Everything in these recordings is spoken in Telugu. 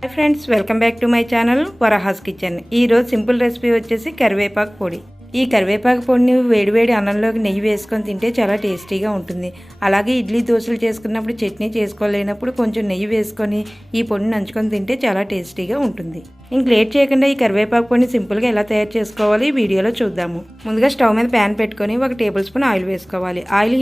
Hi friends welcome back to my channel Varaha's kitchen. ఈరోజు సింపుల్ రెసిపీ వచ్చేసి కరివేపాకు పొడి. ఈ కరివేపాకు పొడిని వేడివేడి అన్నంలోకి నెయ్యి వేసుకొని తింటే చాలా టేస్టీగా ఉంటుంది. అలాగే ఇడ్లీ దోశలు చేసుకున్నప్పుడు చట్నీ చేసుకోలేనప్పుడు కొంచెం నెయ్యి వేసుకొని ఈ పొడిని నంచుకొని తింటే చాలా టేస్టీగా ఉంటుంది. ఇంక లేట్ చేయకుండా ఈ కరివేపాకు పొడిని సింపుల్గా ఎలా తయారు చేసుకోవాలి ఈ వీడియోలో చూద్దాము. ముందుగా స్టవ్ మీద ప్యాన్ పెట్టుకొని ఒక టేబుల్ స్పూన్ ఆయిల్ వేసుకోవాలి. ఆయిల్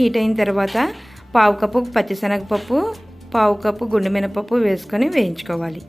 హీట్ అయిన తర్వాత పావు కప్పు పచ్చిశనగపప్పు పావు కప్పు గుండు మినపప్పు వేసుకొని వేయించుకోవాలి.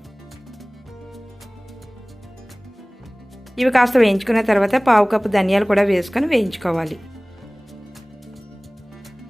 ఇవి కాస్త వేయించుకున్న తర్వాత పావు కప్పు ధనియాలు కూడా వేసుకొని వేయించుకోవాలి.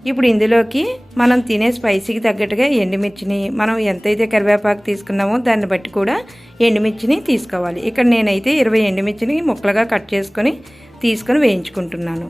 ఇప్పుడు ఇందులోకి మనం తినే స్పైసీకి తగ్గట్టుగా ఎండుమిర్చిని మనం ఎంతైతే కరివేపాకు తీసుకున్నామో దాన్ని బట్టి కూడా ఎండుమిర్చిని తీసుకోవాలి. ఇక్కడ నేనైతే ఇరవై ఎండుమిర్చిని ముక్కలుగా కట్ చేసుకొని తీసుకొని వేయించుకుంటున్నాను.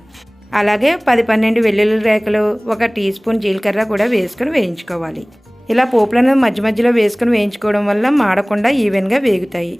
అలాగే పది పన్నెండు వెల్లుల్లి రేఖలు ఒక టీ స్పూన్ జీలకర్ర కూడా వేసుకొని వేయించుకోవాలి. ఇలా పోపులను మధ్య మధ్యలో వేసుకొని వేయించుకోవడం వల్ల మాడకుండా ఈవెన్గా వేగుతాయి.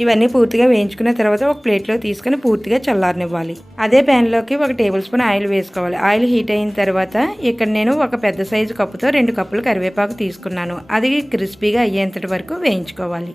ఇవన్నీ పూర్తిగా వేయించుకున్న తర్వాత ఒక ప్లేట్లో తీసుకొని పూర్తిగా చల్లారనివ్వాలి. అదే ప్యాన్లోకి ఒక టేబుల్ స్పూన్ ఆయిల్ వేసుకోవాలి. ఆయిల్ హీట్ అయిన తర్వాత ఇక్కడ నేను ఒక పెద్ద సైజు కప్పుతో రెండు కప్పులు కరివేపాకు తీసుకున్నాను. అది క్రిస్పీగా అయ్యేంతటి వరకు వేయించుకోవాలి.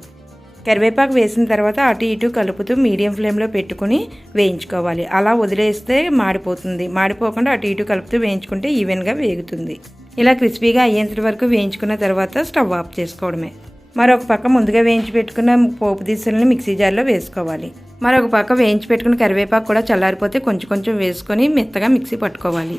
కరివేపాకు వేసిన తర్వాత అటు ఇటు కలుపుతూ మీడియం ఫ్లేమ్లో పెట్టుకుని వేయించుకోవాలి. అలా వదిలేస్తే మాడిపోతుంది. మాడిపోకుండా అటు ఇటు కలుపుతూ వేయించుకుంటే ఈవెన్గా వేగుతుంది. ఇలా క్రిస్పీగా అయ్యేంతటి వరకు వేయించుకున్న తర్వాత స్టవ్ ఆఫ్ చేసుకోవడమే. మరొక పక్క ముందుగా వేయించి పెట్టుకున్న పోపు దినుసులను మిక్సీ జార్లో వేసుకోవాలి. మరొక పక్క వేయించి పెట్టుకున్న కరివేపాకు కూడా చల్లారిపోతే కొంచెం కొంచెం వేసుకొని మెత్తగా మిక్సీ పట్టుకోవాలి.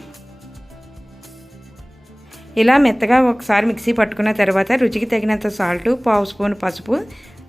ఇలా మెత్తగా ఒకసారి మిక్సీ పట్టుకున్న తర్వాత రుచికి తగినంత సాల్ట్ పావు స్పూన్ పసుపు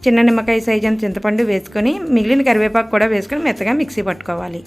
చిన్న నిమ్మకాయ సైజు అంత చింతపండు వేసుకొని మిగిలిన కరివేపాకు కూడా వేసుకొని మెత్తగా మిక్సీ పట్టుకోవాలి.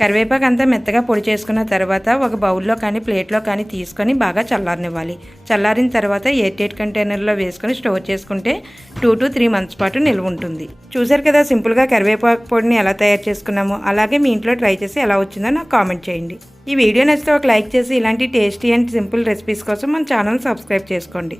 కరివేపాకు అంతా మెత్తగా పొడి చేసుకున్న తర్వాత ఒక బౌల్లో కానీ ప్లేట్లో కానీ తీసుకొని బాగా చల్లారనివ్వాలి. చల్లారిన తర్వాత ఎయిట్ ఎయిట్ కంటైనర్లో వేసుకొని స్టోర్ చేసుకుంటే టూ టు త్రీ మంత్స్ పాటు నిల్వ ఉంటుంది. చూసారు కదా సింపుల్గా కరివేపాకు పొడిని ఎలా తయారు చేసుకున్నామో? అలాగే మీ ఇంట్లో ట్రై చేసి ఎలా వచ్చిందో నాకు కామెంట్ చేయండి. ఈ వీడియో నచ్చితే ఒక లైక్ చేసి ఇలాంటి టేస్టీ అండ్ సింపుల్ రెసిపీస్ కోసం మన ఛానల్ సబ్స్క్రైబ్ చేసుకోండి.